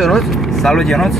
Ionuț! Salut, Ionuț!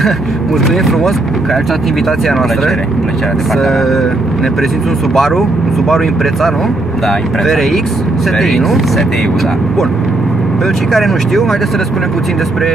Mulțumim frumos că ai acceptat invitația noastră Plăcere, plăcerea de să partea mea. ne prezinți un Subaru, un Subaru Impreza, nu? Da, impresia. VRX, STI, nu? STI-ul, da. Bun. Pentru cei care nu știu, haideți să le spunem puțin despre,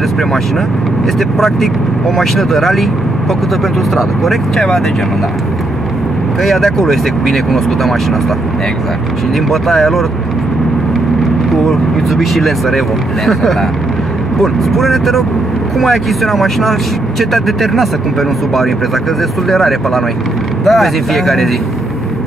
despre mașină. Este practic o mașină de rally făcută pentru stradă, corect? Ceva de genul, da. Că ea de acolo este bine cunoscută mașina asta. Exact. Și din bătaia lor cu Mitsubishi Lancer Evo. Lensă, da. Bun, spune-ne, te rog, cum ai achiziționat mașina și ce te-a determinat să cumperi un Subaru Impreza? Că sunt destul de rare pe la noi. Da, Vezi în da. fiecare zi.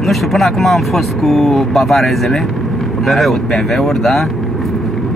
Nu știu, până acum am fost cu bavarezele. Am mai BMW-uri. avut BMW-uri, da.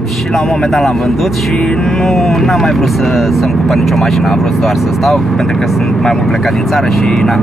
Și la un moment dat l-am vândut și nu n-am mai vrut să, să-mi cumpăr nicio mașină, am vrut doar să stau, pentru că sunt mai mult plecat din țară și na,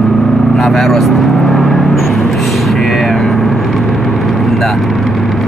n-avea rost. Și da,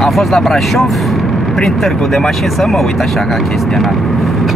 am fost la Brașov prin târgul de mașini să mă uit așa ca chestia, na.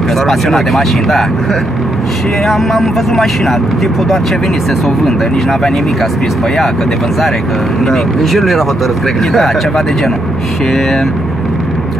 Că S-a sunt pasionat de rupt mașini, da. și am, am văzut mașina, tipul doar ce venise să o vândă, nici n-avea nimic a scris pe ea, că de vânzare, că Da, nimic. nici el nu era hotărât, cred că. Da, ceva de genul. Și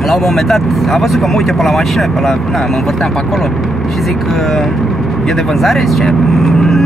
la un moment dat am văzut că mă uite pe la mașină, pe la, na, mă învârteam pe acolo și zic, "Uh, e de vânzare? Zice,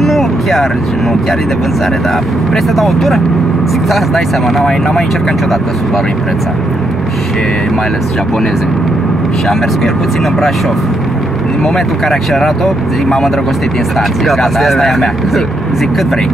nu chiar, zice, nu chiar e de vânzare, dar vrei să dau o tură? Zic, da, îți dai seama, n-am mai, n-am mai încercat niciodată Subaru Impreza și mai ales japoneze. Și am mers cu el puțin în Brașov. În momentul în care a accelerat-o, zic, m-am îndrăgostit din start. Zic, Gata, gata, asta e asta e a mea." mea. Zic, zic, cât vrei?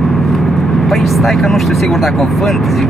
Păi stai că nu știu sigur dacă o vând, zic,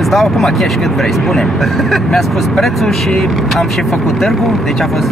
îți dau acum cash cât vrei, spune Mi-a spus prețul și am și făcut târgul, deci a fost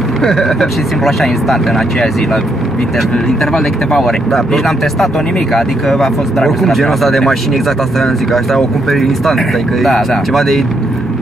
pur și simplu așa instant în aceea zi, la inter- interval de câteva ore Da, Deci n-am testat-o nimic, adică a fost dragoste Oricum, la genul ăsta de prima mașini, exact asta am zic, asta o cumperi instant, adică Da, e da. ceva de...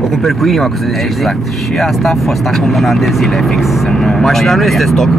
O cumperi cu inima, cum se zice, Exact, și asta a fost acum un an de zile fix în știi? Mașina nu noiembrie. este stoc,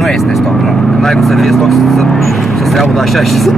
Nu este stoc, nu n-ai cum să fie stoc să, să se audă așa și să,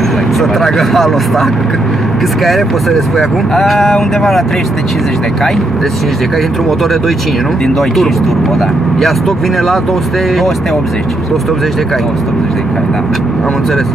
Exact, să ceva. tragă halul ăsta. C- Câți cai are, poți să le spui acum? A, undeva la 350 de cai De 5 de cai într-un motor de 2.5, nu? din 2.5 turbo, turbo da Ia stoc vine la 200, 280 280 de cai. 280 de cai, da Am înțeles.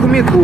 Cum e cu,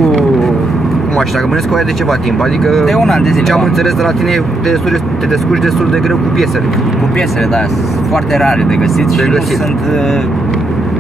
cu mașina? Că bănesc cu ea de ceva timp, adică... De un an de zile, Ce am da. înțeles de la tine, te, descurci, te descurci destul de greu cu piesele. Cu piesele, da, sunt foarte rare de găsit De și găsit. nu sunt uh,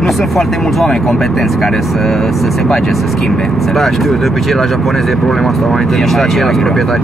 nu sunt foarte mulți oameni competenți care să, să se bage, să schimbe. Da, înțelegi? știu, de obicei la japoneze e problema asta, mai întâlnit E și la mai- e ceilalți mai greu. proprietari.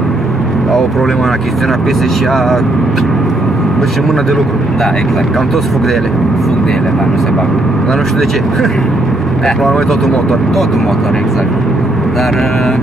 Au o problemă în achiziționa piese și a își în mână de lucru. Da, exact. Cam toți fug de ele, Fug de ele, dar nu se bagă. dar nu știu de ce. Eh. Că la noi tot un motor. Tot un motor, exact. Dar, uh,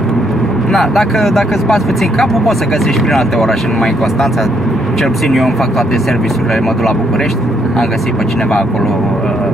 na, dacă, dacă îți bați puțin capul, poți să găsești prin alte orașe, numai în Constanța. Cel puțin eu îmi fac toate serviciurile, mă duc la București, am găsit pe cineva acolo uh,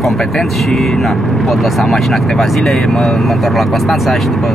competent și na, pot lăsa mașina câteva zile, mă, mă întorc la Constanța și după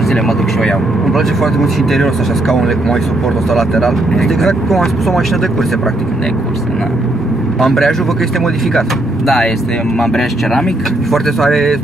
3-4 zile mă duc și o iau. Îmi place foarte mult și interiorul ăsta, așa scaunele, cum ai suportul ăsta lateral. Este Exact. exact cum am spus, o mașină de curse, practic. De curs, na. Ambreiajul văd că este modificat. Da, este ambreiaj ceramic, E foarte soare,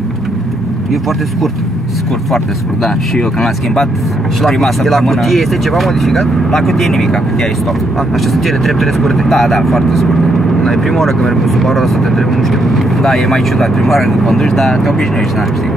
e foarte scurt. scurt, foarte scurt, da. Și eu când l-am schimbat Și la, prima cutie, la săptămână... cutie este ceva modificat? La cutie nimic, cutia e stop. A, așa sunt ele, treptele scurte. Da, da, foarte scurt. Da, e prima oară când merg cu Subaru ăsta să te întreb, nu știu. Da, e mai ciudat prima oară când conduci, dar te obișnuiești, da, știi.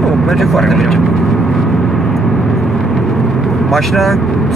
Nu, merge foarte merge. merge. Mașina,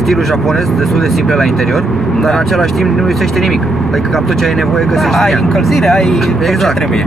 stilul japonez, destul de simplă la interior, dar Da. în același timp nu lipsește nimic. Adică cam tot ce ai nevoie găsești Da, ai în ea. încălzire, ai tot Exact. ce trebuie.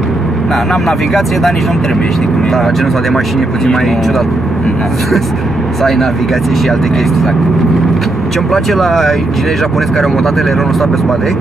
Da, n-am navigație, dar nici nu-mi trebuie, știi cum e. Da, la genul ăsta de mașini e puțin Nici mai nu- ciudat. Da. să ai navigație și alte chestii. Exact. Ce-mi place la inginerii japonezi care au montat eleronul ăsta pe spate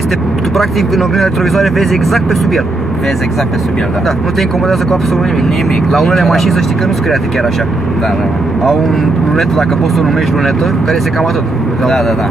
este, tu practic în oglinda retrovizoare vezi exact pe sub el. Vezi exact pe sub el, da. Da, nu te incomodează cu absolut nimic. Nimic. La unele niciodată. mașini să știi că nu sunt create chiar așa. Da, da. Au un lunetă, dacă poți să o numești lunetă, care este cam atât. Sau Da, da, da.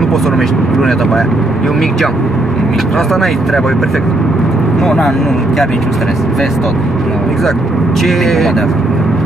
Nu poți să o numești lunetă pe aia. E un mic geam. Nimic. Asta n-ai treabă, e perfect. Nu, na, nu, chiar niciun stres. Vezi tot. Nu, Exact. Ce, nu te incomodează.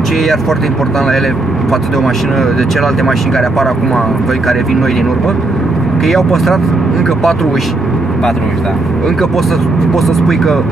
ce e iar foarte important la ele față de o mașină, de celelalte mașini care apar acum, care vin noi din urmă, că ei au păstrat încă patru uși. 40, da. Încă poți să, poți să spui că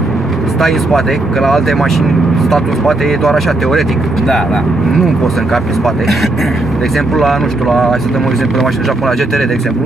stai în spate, că la alte mașini statul în spate e doar așa, teoretic. Da, da. Nu poți să încapi în spate. De exemplu, la, nu știu, la, hai să dăm un exemplu de mașină japonă, la GTR, de exemplu.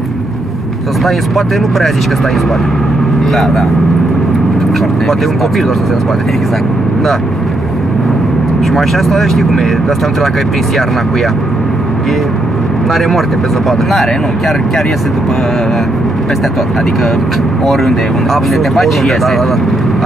Să stai în spate, nu prea zici că stai în spate. Da, da. Foarte Poate un distant. copil doar să stea în spate. Exact. Da. Și mașina asta știi cum e, de asta nu trebuie dacă ai prins iarna cu ea. E, n-are moarte pe zăpadă. N-are, nu, chiar, chiar iese după peste tot, adică oriunde, unde, unde Absolut, te faci oriunde, iese. da, da, da.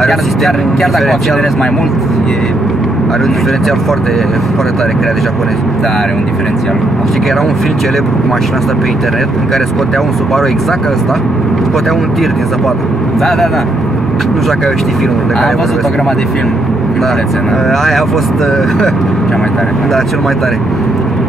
Are Chiar, un sistem chiar, chiar dacă o diferențial. accelerezi mai mult, e, Are un diferențial foarte, foarte tare creat de japonezi. da, are un diferențial. Știi că era un film celebru cu mașina asta pe internet în care scotea un Subaru exact ca ăsta, scotea un tir din zăpadă. Da, da, da. Nu știu dacă știi filmul de care Am văzut o vorbesc. grămadă de film. da. filmulețe, da. Uh, Aia a fost uh, Cea mai tare. da, cel mai tare.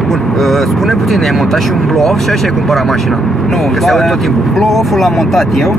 Bun, uh, spune puțin, ai montat și un blow-off și așa ai cumpărat mașina. Nu, Că se aude tot timpul. Blow-off-ul l-am montat eu.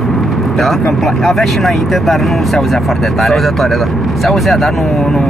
Da? Pentru că îmi pla- avea și înainte, dar nu se auzea foarte tare. Se auzea tare, da. Se auzea, dar nu, nu...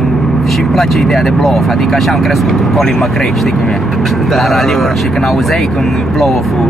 Și îmi place ideea de blow-off, adică așa am crescut cu Colin McRae, știi cum e? Da, La da, raliuri da. și când auzeai când blow-off-ul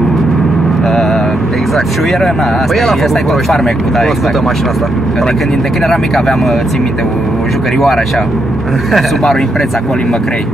uh, Exact. șuieră, na, asta, Păi el a e, asta făcut e tot cunoscut- farmecul, da, cunoscută exact. mașina asta. Că de, când, de când eram mic aveam, uh, țin minte, o, o jucărioară așa, Subaru Impreza Colin McRae.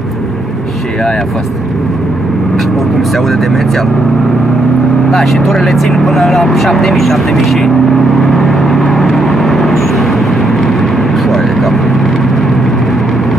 Și aia a fost. Oricum se aude demențial. Da, și turele țin până la 7000, 7000 și... Foaie de cap.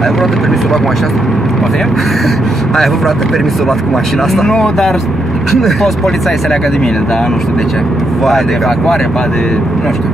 Ai avut vreodată permisul luat cu mașina asta? Poftim? Ai avut vreodată permisul luat cu mașina asta? Nu, dar toți polițaii se leagă de mine, dar nu știu de ce. Vai ba de de cap. evacuare, ba de... nu știu.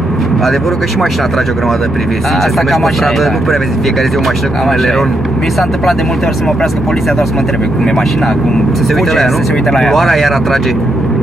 Adevărul că și mașina atrage o grămadă de priviri. Da, Sincer, asta să mergi cam pe așa stradă, e, da. nu prea vezi în fiecare zi o mașină cu Cam un așa e. eleron. Mi s-a întâmplat de multe ori să mă oprească poliția doar să mă întrebe cum e mașina, cum Să se uite fuge, la ea, nu? să se uite la ea. Culoarea iar atrage.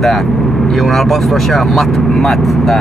Da, E un albastru așa mat. mat, da.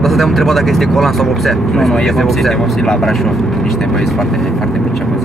De asta te-am întrebat dacă este colan sau vopsea. Nu, nu, e Este vopsit, vopsea. e vopsit la Brașov. Niște băieți foarte, foarte pricepuți.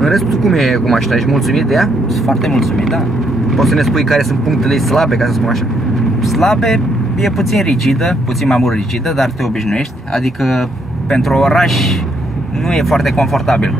În rest, tu cum e cu mașina? Ești mulțumit de ea? Sunt foarte mulțumit, da. Poți să ne spui care sunt punctele ei slabe, ca să spun așa. Slabe, e puțin rigidă, puțin mai mult rigidă, dar te obișnuiești. Adică pentru oraș nu e foarte confortabil.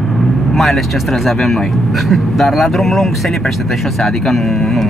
Mai ales ce străzi avem noi. Dar la drum lung se lipește de șosea, adică nu, nu.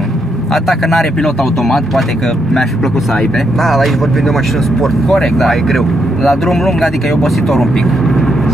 Atâta că n-are pilot automat, poate că mi-ar fi plăcut să aibă. Da, la aici vorbim de o mașină sport. Corect, da. Mai greu. La drum lung, adică e obositor un pic.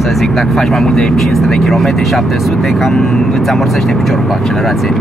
Să zic, dacă faci mai mult de 500 de km, 700, cam îți amorțește piciorul cu accelerație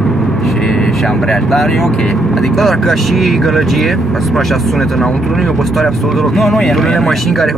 și, și ambreiaj, dar e ok. Adică Da, dar ca și gălăgie, ca să spun așa, sunet înăuntru, nu e obositoare absolut deloc. Nu, nu e, Sunt nu e, unele nu e. mașini care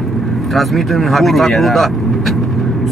transmit în Guruie, habitacul, da. da.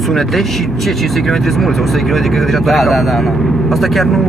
sunete și ce, 500 km sunt mulți, 100 km cred că deja da, doare da, capul. da, da. Asta chiar nu...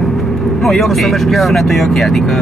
Nu, e ok, Poți să mergi cu ea. sunetul e ok, adică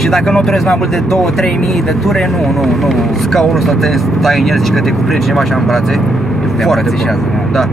și dacă nu turezi mai mult de 2-3 mii de ture, nu, nu, nu. Scaunul ăsta te stai în el, zici că te cuprinde cineva așa în brațe. E Te foarte îmbrățișează, bun. da. Da.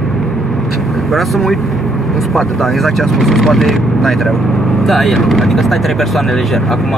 Vreau să mă uit în spate, da, exact ce am spus, în spate n-ai treabă. Da, e, adică stai 3 persoane lejer. Acum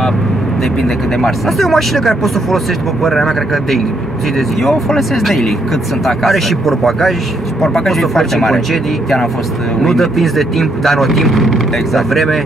depinde cât de mari sunt. Asta e o mașină care poți să o folosești, după părerea mea, cred că daily, zi de zi. Eu o folosesc daily, cât sunt acasă. Are și portbagaj, și portbagajul poți e să foarte pleci în mare. concedii, Chiar am fost uh, nu uimit. dă pins de timp, dar nu timp, Exact. de vreme.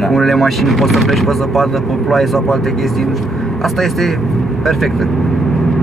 Da. Unele mașini poți să pleci pe zăpadă, pe ploaie sau pe alte chestii. nu știu. Asta este perfectă.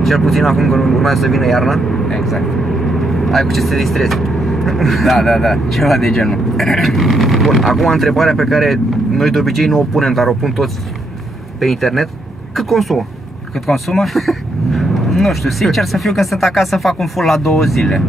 Cel puțin acum când urmează să vină iarna, Exact. Ai cu ce să te distrezi. Da, da, da, ceva de genul. Bun, acum întrebarea pe care noi de obicei nu o punem, dar o pun toți pe internet. Cât consumă? Cât consumă? nu știu, sincer să fiu când sunt acasă fac un full la două zile.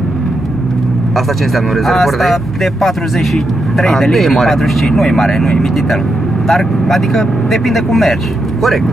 Asta ce înseamnă un rezervor Asta de... de 43 A, de nu e litri, mare. 45, nu e mare, nu e mititel. Dar, adică, depinde cum mergi. Corect.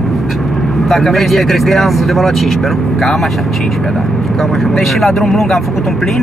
Dacă în vrei medie să te cred că eram distrezi, undeva la 15, nu? Cam așa, 15, da. Cam așa. mă Deși gândeam. la drum lung am făcut un plin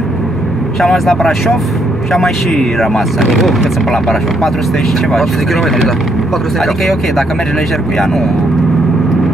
și am ajuns la Brașov și am mai și rămas, adică Oh. cât sunt până la Brașov, 400 și ceva. 400 de km, da. 400 de Adică e ok, dacă mergi lejer cu ea, nu,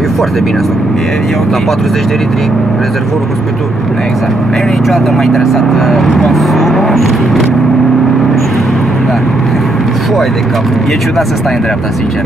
E foarte bine asta. e, e ok. La 40 de litri, rezervorul, cum spui tu. Exact. Pe mine niciodată nu m-a interesat uh, consumul. Da. Foai de cap. E ciudat să stai în dreapta, sincer.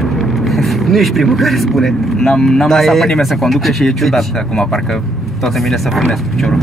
Nu ești primul care spune. N-am, n-am Da, lăsat e- pe nimeni să conducă și e ciudat Deci- acum, parcă tot îmi vine să fumez cu piciorul.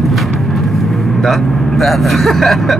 Da? Da, da.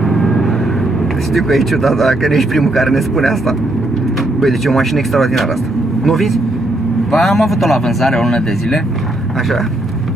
Știu că e ciudat, dar că nu ești primul care ne spune asta. Băi, deci e o mașină extraordinară asta. Nu o vinzi? Ba, am avut-o la vânzare o lună de zile, Așa.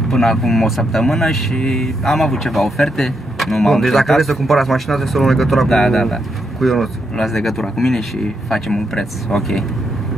până acum o săptămână și am avut ceva oferte. Nu m-am Bun, deci dacă încercat. vreți să cumpărați mașina, trebuie să luăm legătura Da, cu, da, da. cu Ionuț. Luați legătura cu mine și facem un preț, ok.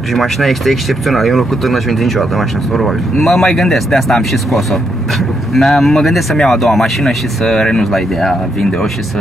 Și mașina este excepțională. Eu în locul tău n-aș vinde niciodată mașina asta, probabil. Mă mai gândesc, de asta am și scos-o. Mi-am- Mă gândesc să-mi iau a doua mașină și să renunț la ideea vinde-o și să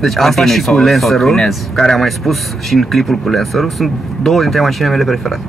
Deci asta continui și să cu o- să o Lancerul, tunez. care am mai spus și în clipul cu Lancerul, sunt două dintre mașinile mele preferate.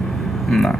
Da.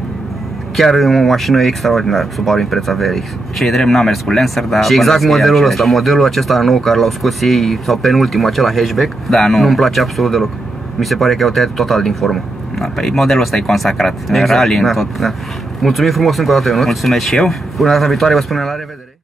Chiar e o mașină extraordinară, Subaru Impreza VRX. Cei drept n-am mers cu Lancer, dar și exact bănuiesc că e modelul același. ăsta, modelul acesta nou care l-au scos ei, sau penultimul, acela hatchback, Da, nu. nu îmi place absolut deloc. Mi se pare că au tăiat total din formă. Da, păi modelul ăsta e consacrat. Exact, rally, da, în tot. Da. Mulțumim frumos încă o dată, Ionut. Mulțumesc și eu. Până data viitoare vă spunem la revedere.